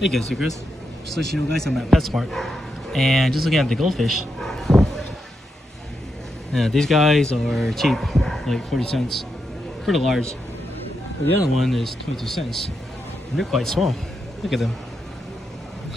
Hey guys, here Chris. Just let you know guys I'm at PetSmart. And just looking at the goldfish. Yeah, these guys are cheap, like 40 cents the large. But the other one is 22 cents. And they're quite small. Look at them.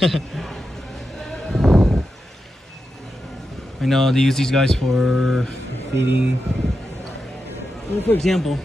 I know they use these guys for feeding. Well, for example,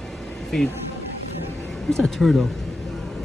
feed. Where's that turtle?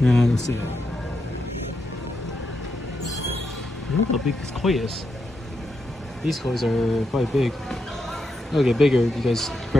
Yeah, I don't see it. Look how big this koi is. These koi are quite big. They'll get bigger if you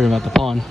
them at the pond.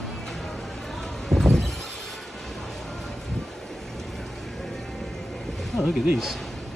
Oh, look at these.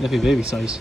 Definitely baby size.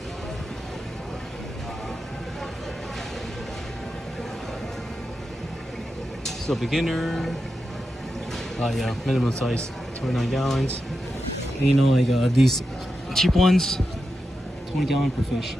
Still beginner. Uh, yeah, minimum size, 29 gallons. And you know, like uh, these cheap ones, 20 gallon per fish.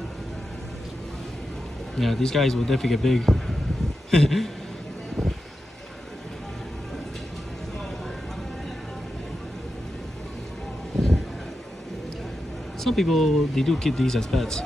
Yeah, these guys will definitely get big. Some people, they do keep these as pets.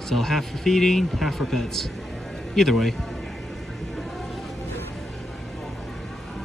So half for feeding, half for pets. Either way.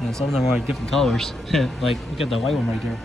And some of them are like different colors. like, look at the white one right there.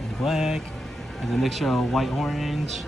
And black. And a mixture of white orange.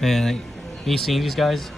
Man, like, you seen these guys?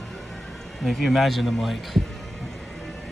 I mean, if you imagine them like,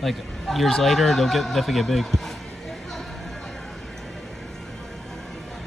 like years later, they'll get definitely get big.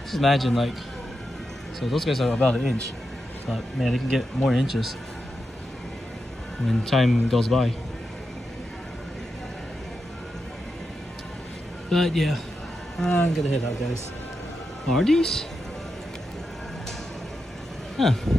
Just imagine like, so those guys are about an inch, but man, they can get more inches when time goes by. But yeah, I'm gonna head out, guys. Are these? Huh. Look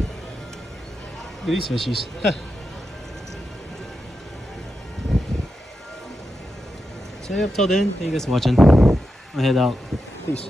at these fishies. so up till then, thank you guys for watching. I'll head out. Peace.